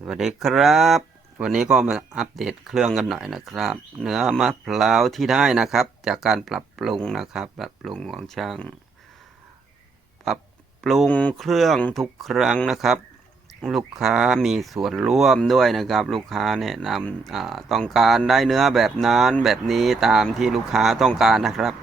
สวัสดีครับ วันนี้ก็มาอัปเดตเครื่องกันหน่อยนะครับ เนื้อมะพร้าวที่ได้นะครับ จากการปรับปรุงนะครับ ปรับปรุงของช่าง ปรับปรุงเครื่องทุกครั้งนะครับ ลูกค้ามีส่วนร่วมด้วยนะครับ ลูกค้าแนะนำต้องการได้เนื้อแบบนั้นแบบนี้ตามที่ลูกค้าต้องการนะครับ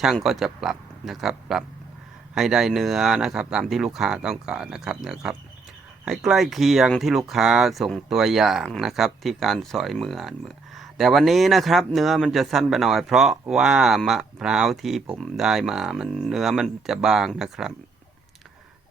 ช่างก็จะปรับนะครับ ปรับให้ได้เนื้อนะครับ ตามที่ลูกค้าต้องการนะครับนะครับ ให้ใกล้เคียงที่ลูกค้าส่งตัวอย่างนะครับ ที่การสอยมืออ่านมือ แต่วันนี้นะครับ เนื้อมันจะสั้นไปหน่อย เพราะว่ามะพร้าวที่ผมได้มามันเนื้อมันจะบางนะครับ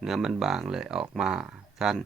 เนื้อมันบางเลยออกมาสั้น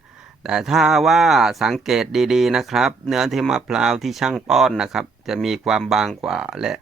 แต่ถ้าว่าสังเกตดีๆนะครับ เนื้อที่มะพร้าวที่ช่างป้อนนะครับ จะมีความบางกว่าและ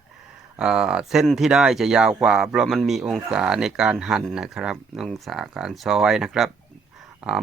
เเส้นที่ได้จะยาวกว่า เพราะมันมีองศาในการหั่นนะครับ องศาการซอยนะครับ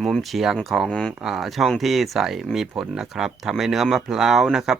มุมเฉียงของอช่องที่ใส่มีผลนะครับทำให้เนื้อมะพร้าวนะครับ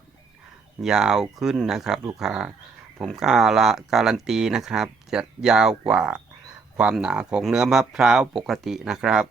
ยาวขึ้นนะครับ ลูกค้า ผมกล้าละการันตีนะครับ จะยาวกว่าความหนาของเนื้อมะพร้าวปกตินะครับ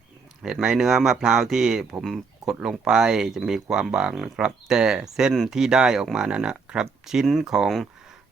เห็นไหมเนื้อมะพร้าวที่ผมกดลงไปจะมีความบางนะครับ แต่เส้นที่ได้ออกมานั้นนะครับ ชิ้นของ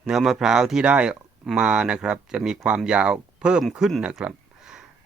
เนื้อมะพร้าวที่ได้มานะครับ จะมีความยาวเพิ่มขึ้นนะครับ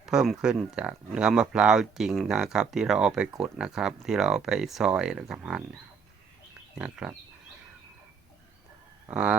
เพิ่มขึ้นจากเนื้อมะพร้าวจริงนะครับ ที่เราเอาไปกดนะครับ ที่เราเอาไปซอยนะครับหั่นนะครับ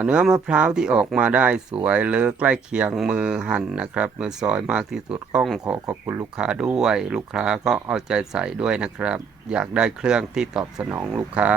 เนื้อมะพร้าวที่ออกมาได้สวยหรือใกล้เคียงมือหั่นนะครับ มือซอยมากที่สุดก็ขอขอบคุณลูกค้าด้วย ลูกค้าก็เอาใจใส่ด้วยนะครับ อยากได้เครื่องที่ตอบสนองลูกค้า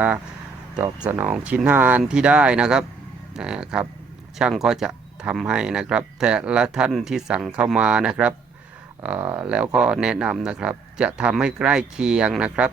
ตอบสนองชิ้นงานที่ได้นะครับนะครับ ช่างก็จะทำให้นะครับ แต่ละท่านที่สั่งเข้ามานะครับ แล้วก็แนะนำนะครับ จะทำให้ใกล้เคียงนะครับ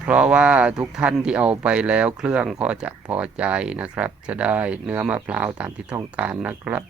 เพราะว่าทุกท่านที่เอาไปแล้วเครื่องก็จะพอใจนะครับ จะได้เนื้อมะพร้าวตามที่ต้องการนะครับ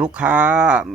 ลูกค้า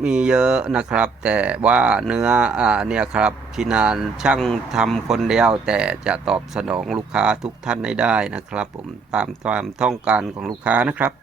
มีเยอะนะครับ แต่ว่าเนื้ออเนี่ยครับที่นานช่างทำคนเดียว แต่จะตอบสนองลูกค้าทุกท่านได้ได้นะครับ ผมตามความต้องการของลูกค้านะครับ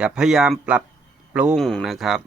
จะพยายามปรับปรุงนะครับ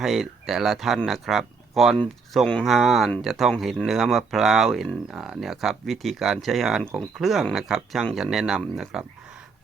ให้แต่ละท่านนะครับ ก่อนส่งหานจะต้องเห็นเนื้อมะพร้าวเห็นเนี่ยครับวิธีการใช้งานของเครื่องนะครับ ช่างจะแนะนำนะครับ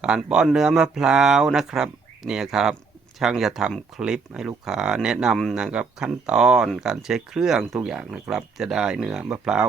การป้อนเนื้อมะพร้าวนะครับเนี่ยครับช่างจะทำคลิปให้ลูกค้าแนะนำนะครับขั้นตอนการใช้เครื่องทุกอย่างนะครับ จะได้เนื้อมะพร้าว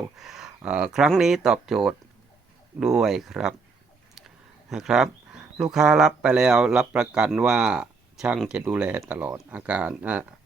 ครั้งนี้ตอบโจทย์ด้วยครับนะครับ ลูกค้ารับไปแล้วรับประกันว่า ช่างจะดูแลตลอดอาการ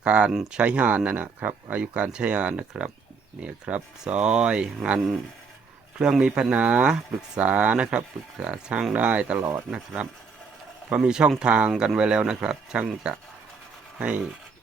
การใช้งานนะนะครับ อายุการใช้งานนะครับเนี่ยครับซอยงานเครื่องมีปัญหาปรึกษานะครับปรึกษาช่างได้ตลอดนะครับเพราะมีช่องทางกันไว้แล้วนะครับ ช่างจะให้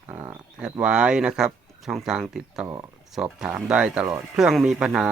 อแอดไว้นะครับช่องทางติดต่อสอบถามได้ตลอด เครื่องมีปัญหา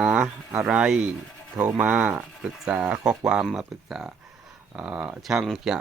อะไรโทรมาปรึกษาข้อความมาปรึกษาช่างจะ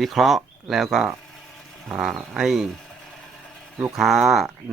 วิเคราะห์แล้วก็ให้ลูกค้า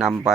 นำไป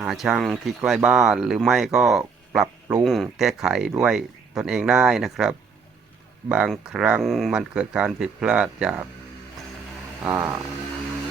หาช่างที่ใกล้บ้าน หรือไม่ก็ปรับปรุงแก้ไขด้วยตนเองได้นะครับ บางครั้งมันเกิดการผิดพลาดจาก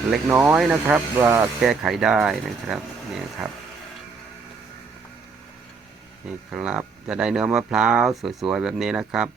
เล็กน้อยนะครับว่าแก้ไขได้นะครับนี่ครับนี่ครับจะได้เนื้อมะพร้าวสวยๆแบบนี้นะครับ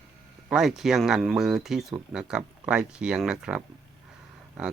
ใกล้เคียงหั่นมือที่สุดนะครับ ใกล้เคียงนะครับ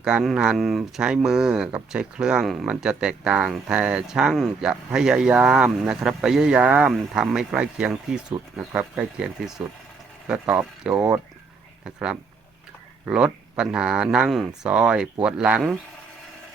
การหั่นใช้มือกับใช้เครื่องมันจะแตกต่างแต่ช่างจะพยายามนะครับ พยายามทำให้ใกล้เคียงที่สุดนะครับ ใกล้เคียงที่สุดเพื่อตอบโจทย์นะครับ ลดปัญหานั่งซอยปวดหลัง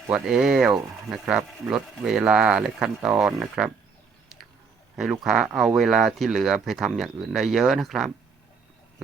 ปวดเอวนะครับ ลดเวลาและขั้นตอนนะครับ ให้ลูกค้าเอาเวลาที่เหลือไปทำอย่างอื่นได้เยอะนะครับ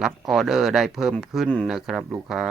รับออเดอร์ได้เพิ่มขึ้นนะครับ ลูกค้า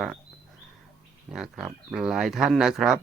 นะครับหลายท่านนะครับ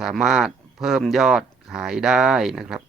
สามารถเพิ่มยอดขายได้นะครับ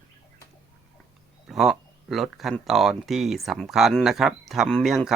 เพราะลดขั้นตอนที่สำคัญนะครับทำเมี่ยงค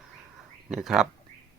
ำนี่ครับ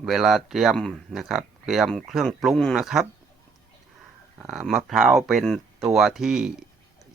เวลาเตรียมนะครับ เตรียมเครื่องปรุงนะครับมะพร้าวเป็นตัวที่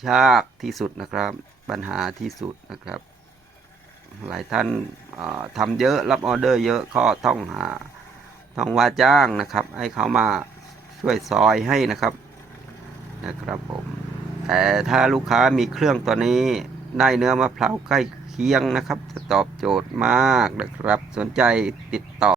ยากที่สุดนะครับ ปัญหาที่สุดนะครับ หลายท่านทำทำเยอะรับออเดอร์เยอะก็ต้องหาต้องว่าจ้างนะครับ ให้เขามาช่วยซอยให้นะครับนะครับผม แต่ถ้าลูกค้ามีเครื่องตัวนี้ได้เนื้อมะพร้าวใกล้เคียงนะครับ จะตอบโจทย์มากนะครับ สนใจติดต่อ